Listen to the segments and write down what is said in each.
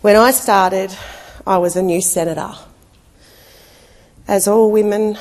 When I started, I was a new senator. As all women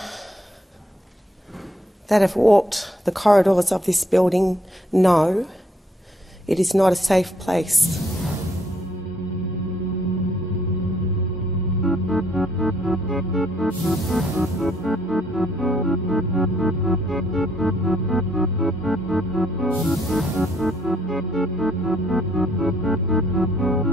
that have walked the corridors of this building know, it is not a safe place.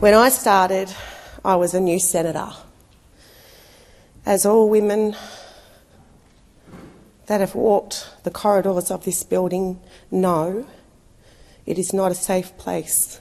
When I started, I was a new senator. As all women that have walked the corridors of this building know, it is not a safe place.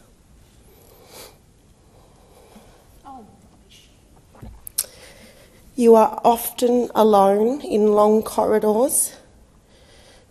You are often alone in long corridors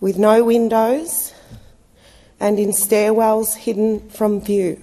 with no windows and in stairwells hidden from view.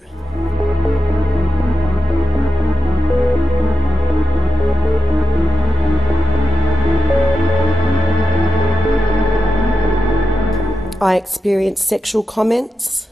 I experienced sexual comments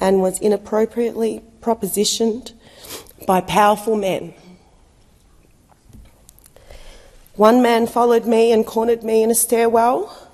and was inappropriately propositioned by powerful men. One man followed me and cornered me in a stairwell,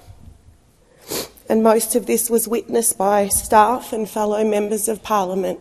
and most of this was witnessed by staff and fellow members of parliament.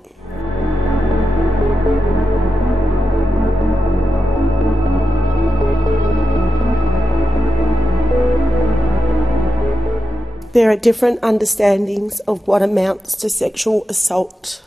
There are different understandings of what amounts to sexual assault.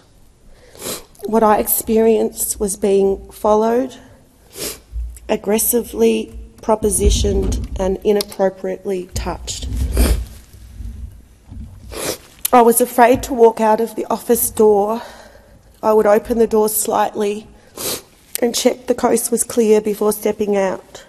What I experienced was being followed, aggressively propositioned, and inappropriately touched. I was afraid to walk out of the office door. I would open the door slightly and check the coast was clear before stepping out.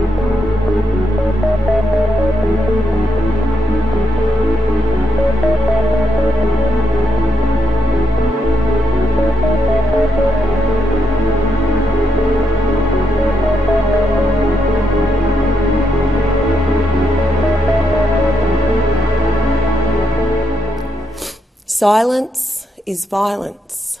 Silence is violence.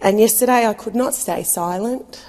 And yesterday I could not stay silent.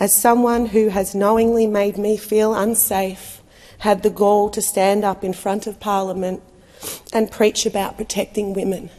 As someone who has knowingly made me feel unsafe, had the gall to stand up in front of Parliament and preach about protecting women.